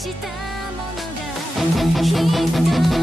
したものがきっと